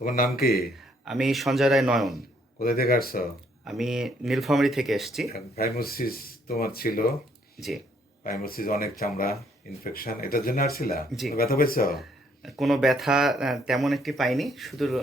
তোমার নাম কি? আমি সঞ্জয় রায় নয়ন। কোথা থেকে আসছো? আমি নীলফামারী থেকে এসেছি। ফাইমোসিস তোমার ছিল? জি। ফাইমোসিস অনেক চামড়া ইনফেকশন এটার জন্য আসছিলা? জি। ব্যথা পেয়েছ? কোনো ব্যথা তেমন একটি পাইনি শুধু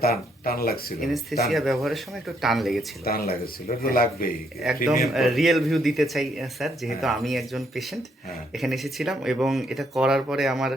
টান- টান লাগছিল। এনেস্থেসিয়া ব্যবহারের সময় একটু টান লেগেছিল। টান লাগছিল তো লাগবেই। একদম রিয়েল ভিউ দিতে চাই স্যার যেহেতু আমি একজন পেশেন্ট হ্যাঁ। এখানে এসেছিলাম এবং এটা করার পরে আমার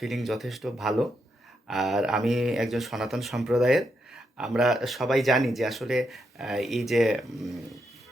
ফিলিং যথেষ্ট ভালো। আর আমি একজন সনাতন সম্প্রদায়ের। আমরা সবাই জানি যে আসলে এই যে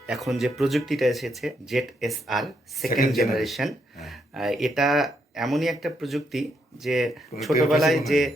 এখন যে প্রযুক্তিটা এসেছে jet S R second generation এটা এমনই একটা প্রযুক্তি যে ছোটবেলায় যে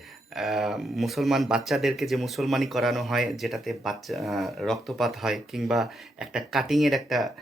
মুসলমান বাচ্চাদেরকে যে মুসলমানি করানো হয় যেটাতে বাচ্চা রক্তপাত হয় কিংবা একটা কাটিংয়ের একটা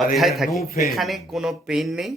অধ্যায় থাকে। এখানে কোনো পেইন নেই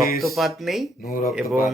রক্তপাত নেই এবং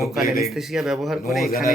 লোকাল অ্যানেস্থেসিয়া ব্যবহার করে এখানে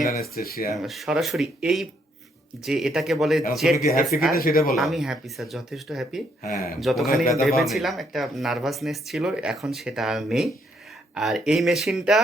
সরাসরি এই যে এটাকে বলে। আমি হ্যাপি স্যার যথেষ্ট হ্যাপি হ্যাঁ, যতখানি? ভেবেছিলাম একটা নার্ভাসনেস ছিল এখন সেটা আর নেই। আর এই মেশিনটা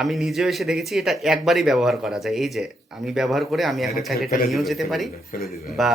আমি নিজেও এসে দেখেছি এটা একবারই ব্যবহার করা যায়। এই যে আমি ব্যবহার করে আমি এখন চাইলে এটা নিয়েও যেতে পারি দিবে। বা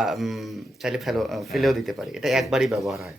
চাইলে ফেলো ফেলেও দিতে পারি। এটা একবারই ব্যবহার হয়।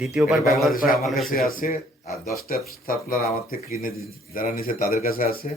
দ্বিতীয়বার ব্যবহার করার আমার কাছে আছে আর দশটা স্টাপলার আমার থেকে কিনে যারা নিছে তাদের কাছে আছে।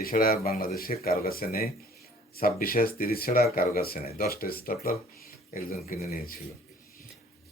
এছাড়া বাংলাদেশে কারও কাছে নেই। ছাব্বিশ হাজার তিরিশ ছাড়া আর কারও কাছে নেই। দশটা স্টাপলার একজন কিনে নিয়েছিল।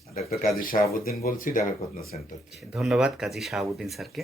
ডাক্তার কাজী শাহাবুদ্দিন বলছি ঢাকা খতনা সেন্টার ধন্যবাদ কাজী শাহাবুদ্দিন স্যারকে।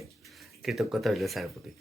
কৃতজ্ঞতা রইল স্যারের প্রতি